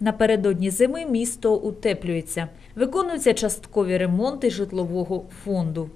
Напередодні зими місто утеплюється, виконуються часткові ремонти житлового фонду.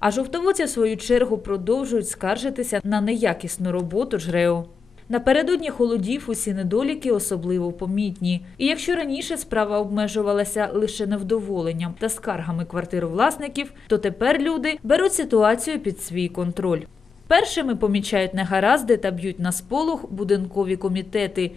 А жовтоводці, в свою чергу, продовжують скаржитися на неякісну роботу ЖРЕО. Напередодні холодів усі недоліки особливо помітні. І якщо раніше справа обмежувалася лише невдоволенням та скаргами квартировласників, то тепер люди беруть ситуацію під свій контроль. Першими помічають негаразди та б'ють на сполох будинкові комітети.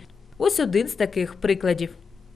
Ось один з таких прикладів.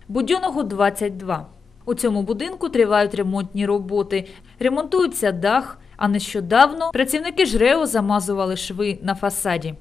Будьоного 22. У цьому будинку тривають ремонтні роботи. Ремонтується дах, а нещодавно працівники ЖРЕО замазували шви на фасаді.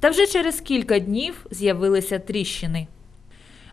Та вже через кілька днів з'явилися тріщини.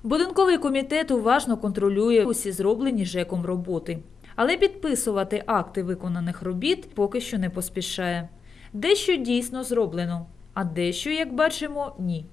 Будинковий комітет уважно контролює усі зроблені ЖЕКом роботи. Але підписувати акти виконаних робіт поки що не поспішає. Дещо дійсно зроблено, а дещо, як бачимо, ні.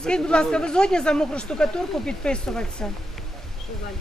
Скажіть, будь ласка, ви згодні за мокру штукатурку підписуватися?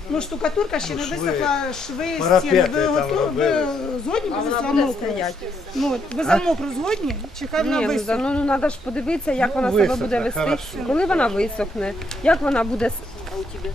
Ну, штукатурка ще не висохла, шви, стіни. Ви, готові? ви згодні А ви за буде мокру? стояти. Ну, от ви за мокру згодні? Чи хай вона Ні, ну, висохне? ну, ну треба ж подивитися, як Ну, вона себе висохне, буде вести, хорошо. коли вона висохне, як вона буде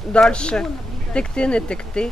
далі текти, не текти.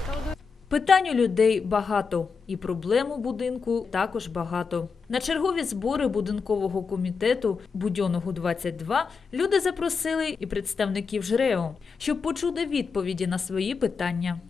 Питань у людей багато, і проблем у будинку також багато. На чергові збори будинкового комітету Будьоного 22 люди запросили і представників ЖРЕО, щоб почути відповіді на свої питання.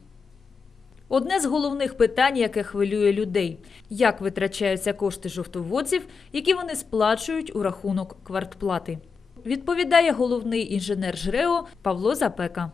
Одне з головних питань, яке хвилює людей – як витрачаються кошти жовтоводців, які вони сплачують у рахунок квартплати. Відповідає головний інженер ЖРЕО Павло Запека.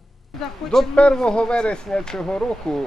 До 1 вересня цього року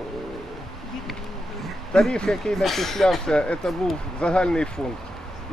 тариф, який начислявся, це був загальний фонд.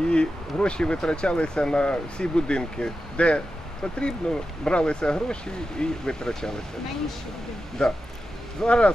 І гроші витрачалися на всі будинки, де потрібно, бралися гроші і витрачалися. На інші будинки. Да. Зараз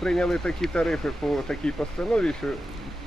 прийняли такі тарифи по такій постанові, що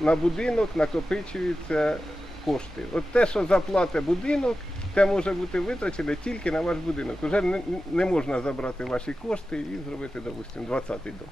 на будинок накопичуються кошти. От те, що заплатить будинок, те може бути витрачене тільки на ваш будинок. Уже не, не можна забрати ваші кошти і зробити, допустимо, 20-й дом.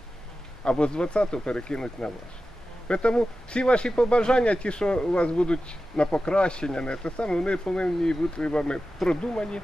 Або з 20-го перекинути на ваш. Тому всі ваші побажання, ті, що у вас будуть на покращення, на те саме, вони повинні бути вами продумані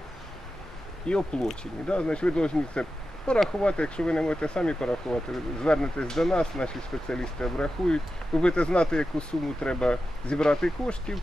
і оплачені. Да? Значить, ви повинні це порахувати, якщо ви не можете самі порахувати, звернетесь до нас, наші спеціалісти обрахують, ви будете знати, яку суму треба зібрати коштів,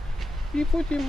і потім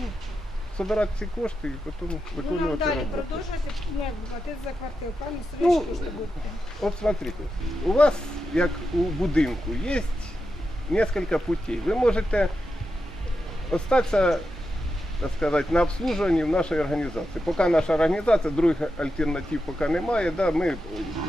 збирати ці кошти і потім Ну, нам виконувати далі роботу. продовжується як платити за квартиру, правильно? Ну, ж будете. Вот смотрите, у вас, як у будинку, є несколько путей. Ви можете остатися, так сказати, на обслуживанні в нашій організації. Поки наша організація, других альтернатив поки немає, да, ми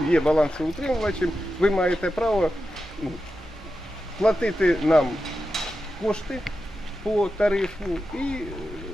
є балансоутримувачем, ви маєте право ну, платити нам кошти по тарифу і е,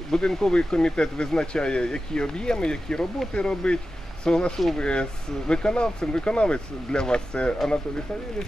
будинковий комітет визначає, які об'єми, які роботи робить, согласовує з виконавцем. Виконавець для вас це Анатолій Савєвич.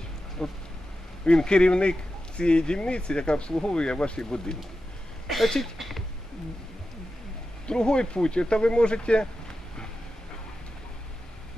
Він керівник цієї дільниці, яка обслуговує ваші будинки. Значить, другий путь, це ви можете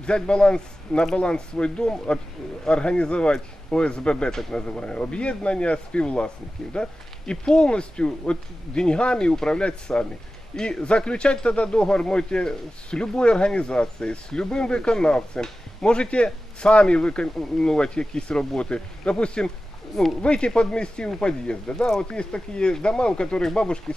взять баланс, на баланс свой дом, от- организовать ОСББ, так называемое, объединение співвласників, да? и полностью вот, деньгами управлять сами. И заключать тогда договор можете с любой организацией, с любым виконавцем. Можете сами виконувати якісь роботи. Допустим, ну, выйти подмести у подъезда. Да? Вот есть такие дома, у которых бабушки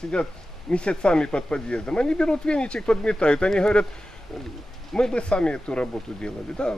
сидят месяцами под подъездом. Они берут веничек, подметают. Они говорят, мы бы сами эту работу делали. Да?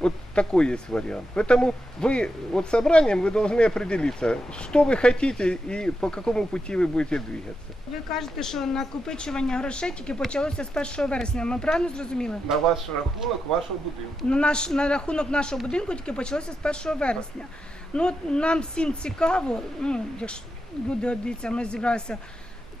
Вот такой есть вариант. Поэтому вы вот собранием вы должны определиться, что вы хотите и по какому пути вы будете двигаться. Ви кажете, що накопичування грошей тільки почалося з 1 вересня. Ми правильно зрозуміли? На ваш рахунок вашого будинку. На, наш, на рахунок нашого будинку тільки почалося з 1 вересня. Ну, от нам всім цікаво, ну, якщо люди от дивіться, ми зібралися.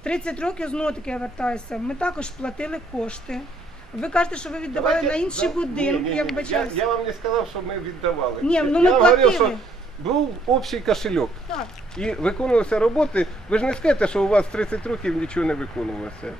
30 років знову таки я вертаюся. Ми також платили кошти. Ви кажете, що ви віддавали Давайте- на інші да- будинки, ні, ні, я ні. вибачаюся. Я, я вам не сказав, що ми віддавали. Ні, ну я ми вам говорив, що був общий кошельок. Так. І виконувалися роботи. Ви ж не скажете, що у вас 30 років нічого не виконувалося.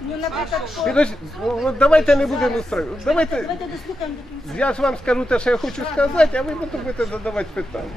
Ну, наприклад, що... Підожди, ну, давайте не будемо устроювати. Давайте, Давайте дослухаємо до кінця. я ж вам скажу те, що я хочу сказати, а ви будете задавати питання.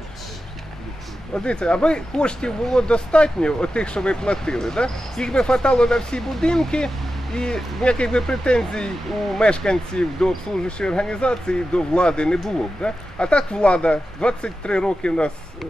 От дивіться, аби коштів було достатньо, от тих, що ви платили, да? їх би хватало на всі будинки, І ніяких би претензій у мешканців до обслужуючої організації, до влади не було б. Да? А так влада, 23 роки в нас е,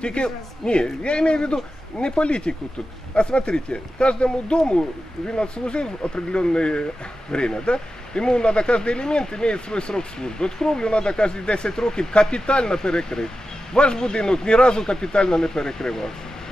тільки ні, я маю в виду не політику тут. А смотрите, каждому дому він отслужив определенное время, да? Ему надо каждый элемент имеет свой срок службы. От кровлю надо кожні 10 років капітально перекрити. Ваш будинок ні разу капітально не перекривався.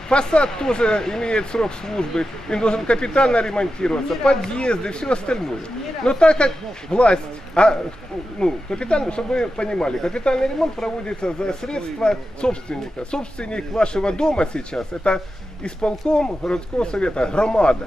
Фасад тоже имеет срок службы, он должен капитально ремонтироваться, подъезды, все остальное. Но так как власть, а, ну, капитально, чтобы вы понимали, капитальный ремонт проводится за средства собственника. Собственник вашего дома сейчас, это исполком городского совета, громада.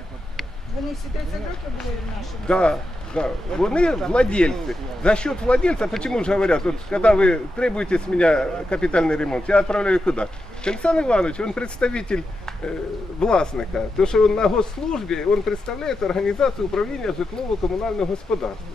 Вони всі 30 років були в нашому. Да, Да. Вони владельцы. За счет владельца, почему же говорят, вот когда вы требуете с меня капитальный ремонт, я отправляю куда? К Ивановичу, он представитель э, власника. То, что он на госслужбе, он представляет организацию управления житлово-коммунального господарства.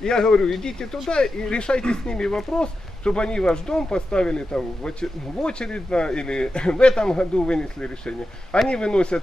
Я говорю, идите туда и решайте с ними вопрос, чтобы они ваш дом поставили там в оче- в очередь или в этом году вынесли решение. Они выносят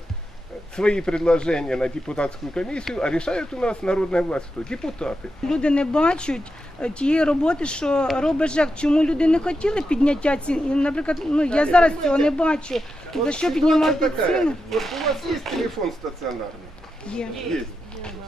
свои предложения на депутатскую комиссию, а решают у нас народная власть кто? Депутаты. Люди не бачать е, тієї роботи, що робить ЖЕК. Чому люди не хотіли підняття цін? І, наприклад, ну я зараз цього не бачу. За що піднімати ціни? Вот у вас есть телефон стационарный? Є. Есть.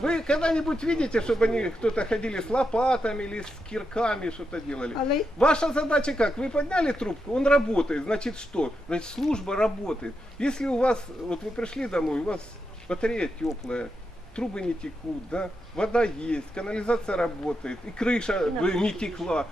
Вы когда-нибудь видите, чтобы они кто-то ходили с лопатами или с кирками что-то делали? Але Ваша задача как? Вы подняли трубку, он работает. Значит что? Значит служба работает. Если у вас, вот вы пришли домой, у вас батарея теплая, трубы не текут, да, вода есть, канализация работает, и крыша бы не текла.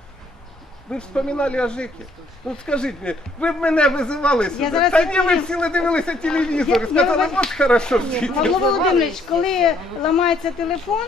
Ви вспоминали о Жеке. Ну скажіть мені, ви б мене визивали сюди? зараз Та ні, ви відповім. всі дивилися телевізор Я- сказали, я- от хорошо. Павло Володимирович, коли ламається телефон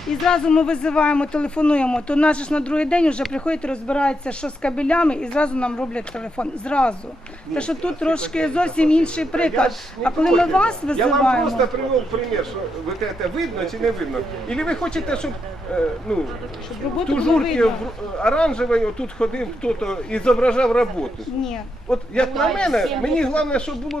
і зразу ми визиваємо, телефонуємо, то наш ж на другий день вже приходять, розбираються, що з кабелями, і зразу нам роблять телефон. Зразу. Та що тут трошки зовсім інший приклад. А коли ми вас Я вам просто привел пример, що ви кажете, видно чи не видно. Или ви хочете, щоб е, ну, щоб роботу було тужурці видно. в- оранжевої отут ходив хтось і зображав роботу. Ні. От як на мене, мені головне, щоб було,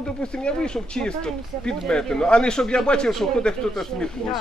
допустимо, я вийшов чисто, підметено, а не щоб я бачив, що ходить хтось смітник.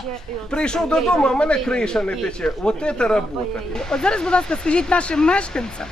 Прийшов додому, а в мене криша не тече. От це робота. От зараз, будь ласка, скажіть нашим мешканцям,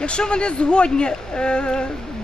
якщо вони згодні е,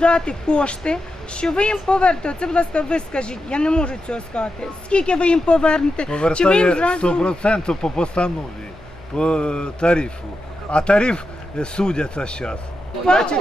дати кошти, що ви їм повернете, це, будь ласка, ви скажіть, я не можу цього сказати. Скільки ви їм повернете? Чи ви їм Повертає зразу 100% по постанові, по тарифу. А тариф е, судяться зараз. Значить,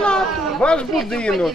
ваш будинок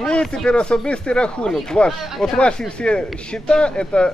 має тепер особистий рахунок. Ваш, от ваші всі счета, це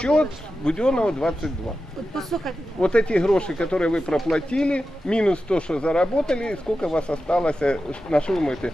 счет Буденного 22. От послухайте, Вот эти гроши, которые вы проплатили, минус то, что заработали, сколько у вас осталось, э, на что вы можете.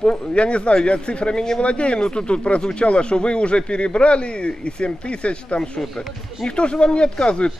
По- Я не знаю, я цифрами не владею, но тут, тут прозвучало, что вы уже перебрали и 7 тысяч там что-то. Никто же вам не отказывает.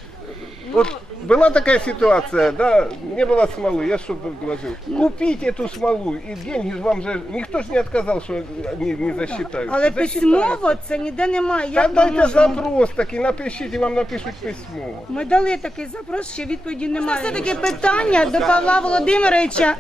Вот была такая ситуация, да, не было смолы, я что предложил? Купить эту смолу, и деньги же вам же, никто же не отказал, что не, не засчитают. але Засчитаются. письмово це ніде немає. Та Як ми дайте можемо? запрос такий, напишіть, і вам напишуть письмо. Ми дали такий запрос, ще відповіді немає. Це таке питання до Павла Володимировича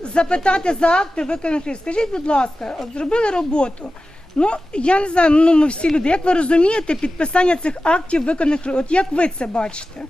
запитати за акти виконаних. робіт. Скажіть, будь ласка, от зробили роботу. Ну я не знаю, ну ми всі люди. Як ви розумієте, підписання цих актів виконаних робіт? От як ви це бачите?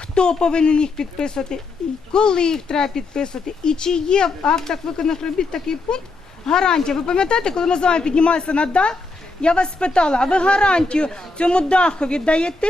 Хто повинен їх підписувати, і коли їх треба підписувати, і чи є в актах виконаних робіт такий пункт? Гарантія. Ви пам'ятаєте, коли ми з вами піднімалися на дах, я вас спитала, а ви гарантію цьому дахові даєте?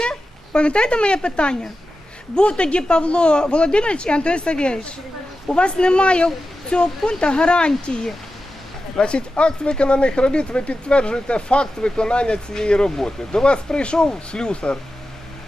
Пам'ятаєте моє питання? Був тоді Павло Володимирович і Антон Савєвич. У вас немає цього пункту гарантії. Значить, акт виконаних робіт, ви підтверджуєте факт виконання цієї роботи. До вас прийшов слюсар,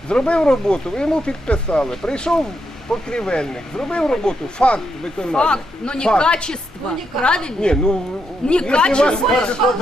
зробив роботу, ви йому підписали. Прийшов покрівельник, зробив роботу, факт виконання. Факт, но не Факт. качество. Правильно? Ні, ну, Не якщо у вас, качество.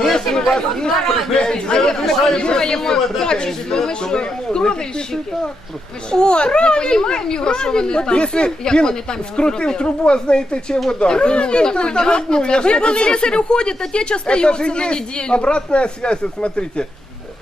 якщо у вас є претензії, А як ви ми напишете понимаємо претензії, качество? Ми то що, ви йому- ви кровельщики? підписуєте акт просто. От, Ми розуміємо його, що вони там, Якщо як він вони там його скрутив зробили. трубу, а з неї тече вода. то Правильно, ну, так, та ну, я ж Вы не был знаю. слесарь уходит, а теч Это остается же на есть неделю. обратная связь. Вот смотрите,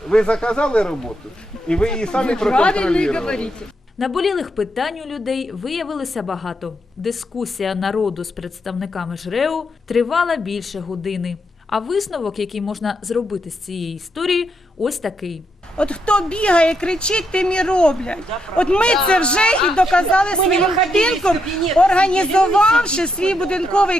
вы заказали роботу, і ви її самі Правильно и проконтролировали. говорите. Наболілих питань у людей виявилося багато. Дискусія народу з представниками ЖРЕУ тривала більше години. А висновок, який можна зробити з цієї історії, ось такий. От хто бігає, кричить, тим і роблять. От ми це вже і доказали своїм будинком, організувавши свій будинковий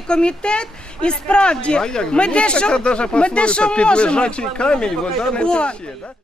комітет. І справді, ми Ну, така даже ми дещо під можемо. камінь вода не тече. Да?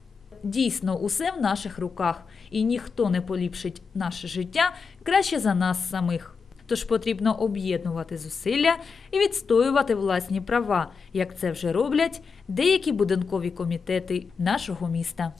Дійсно, усе в наших руках, і ніхто не поліпшить наше життя краще за нас самих. Тож потрібно об'єднувати зусилля і відстоювати власні права, як це вже роблять деякі будинкові комітети нашого міста.